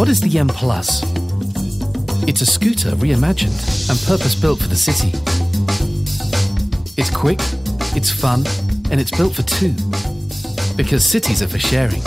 What is the M Plus? It's a scooter reimagined and purpose-built for the city. It's quick, it's fun, and it's built for two. Because cities are for sharing.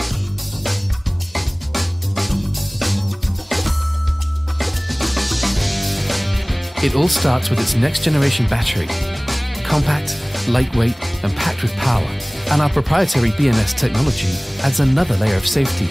It all starts with its next generation battery. Compact, lightweight, and packed with power. And our proprietary BMS technology adds another layer of safety.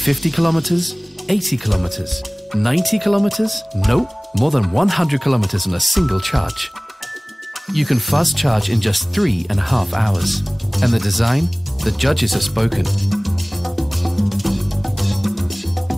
50 kilometers, 80 kilometers, 90 kilometers? Nope, more than 100 kilometers on a single charge. You can fast charge in just three and a half hours. And the design? The judges have spoken.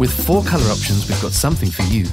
With four color options, we've got something for you.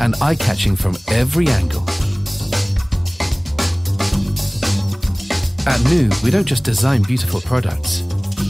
And eye-catching from every angle. At NIU, we don't just design beautiful products.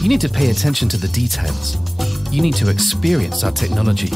You need to pay attention to the details. You need to experience our technology.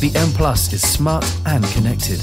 The M Plus is smart and connected.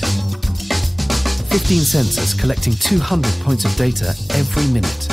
15 sensors collecting 200 points of data every minute.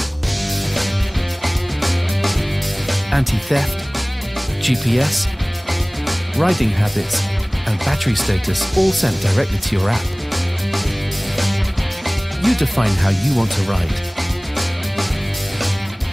Anti-theft, GPS, riding habits, and battery status all sent directly to your app. You define how you want to ride.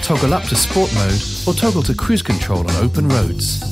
Toggle up to sport mode or toggle to cruise control on open roads.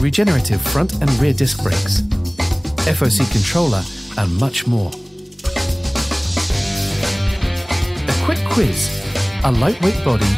Regenerative front and rear disc brakes. FOC controller and much more. A quick quiz. A lightweight body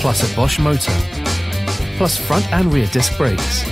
plus a Bosch motor plus front and rear disc brakes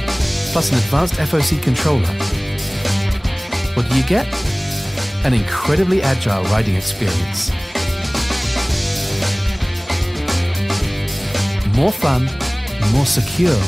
plus an advanced FOC controller. What do you get? An incredibly agile riding experience. More fun, more secure,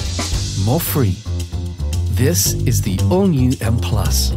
more free. This is the all-new M Plus.